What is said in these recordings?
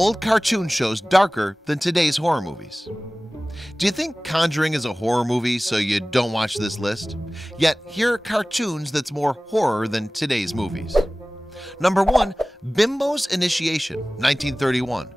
old cartoon shows darker than today's horror movies? Do you think Conjuring is a horror movie so you don't watch this list? Yet here are cartoons that's more horror than today's movies. Number 1 Bimbo's Initiation 1931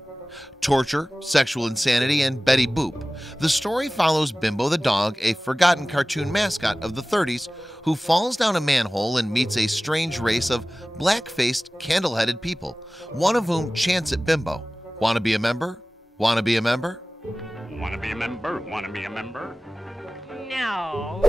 Torture, Sexual Insanity, and Betty Boop. The story follows Bimbo the dog, a forgotten cartoon mascot of the 30s, who falls down a manhole and meets a strange race of black-faced, candle-headed people, one of whom chants at Bimbo, Wanna be a member? Wanna be a member? Wanna be a member? Wanna be a member? No.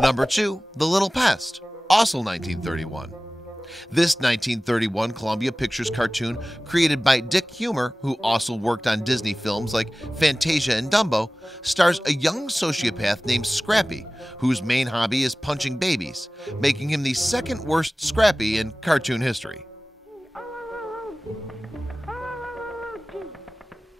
Number 2. The Little Pest, also 1931. This 1931 Columbia Pictures cartoon, created by Dick Huemer, who also worked on Disney films like Fantasia and Dumbo, stars a young sociopath named Scrappy, whose main hobby is punching babies, making him the second worst Scrappy in cartoon history.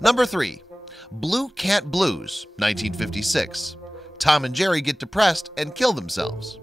Number 3. Blue Cat Blues 1956 Tom and Jerry get depressed and kill themselves.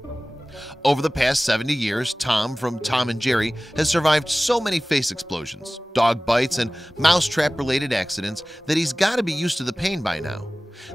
Over the past 70 years, Tom from Tom and Jerry has survived so many face explosions, dog bites, and mousetrap related accidents that he's got to be used to the pain by now.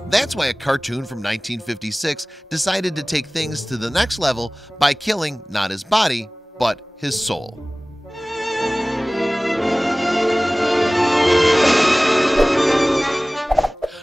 That's why a cartoon from 1956 decided to take things to the next level by killing not his body, but his soul.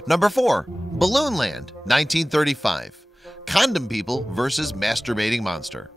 Number 4. Balloon Land 1935 Condom People versus Masturbating Monster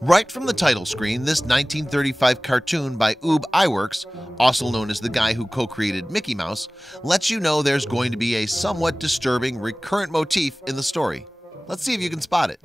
Right from the title screen, this 1935 cartoon by Ub Iwerks, also known as the guy who co-created Mickey Mouse, lets you know there's going to be a somewhat disturbing recurrent motif in the story. Let's see if you can spot it.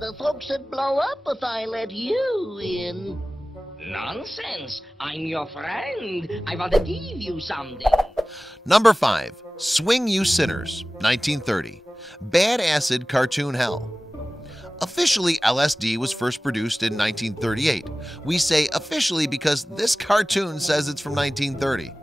The folks would blow up if I let you in. Nonsense. I'm your friend. I want to give you something. Number 5. Swing You Sinners 1930 Bad Acid Cartoon Hell Officially, LSD was first produced in 1938. We say officially because this cartoon says it's from 1930.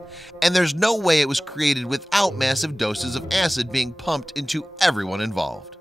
And there's no way it was created without massive doses of acid being pumped into everyone involved.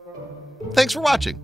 Thanks for watching.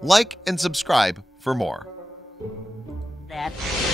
Like and subscribe for more. That's